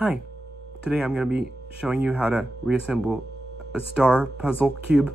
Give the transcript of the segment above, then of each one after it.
Hi, today I'm going to be showing you how to reassemble a star puzzle cube.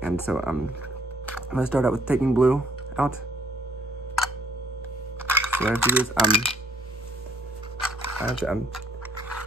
And so um, I'm going to start out with taking blue out. So what I have to do is um, I have to um,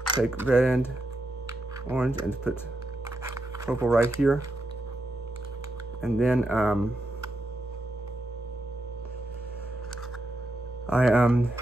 take red and orange and put purple right here. And then um, I um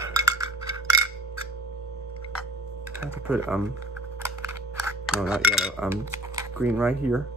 have to put, um, no, not yellow, um, green right here.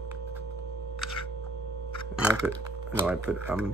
And I put, no, I put, um,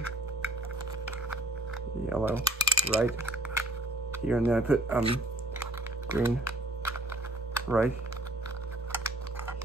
yellow right here. And then I put, um, green right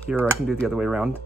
here. I can do it the other way around.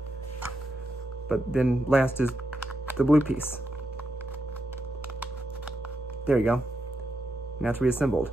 But then last is the blue piece. There you go. Now it's reassembled.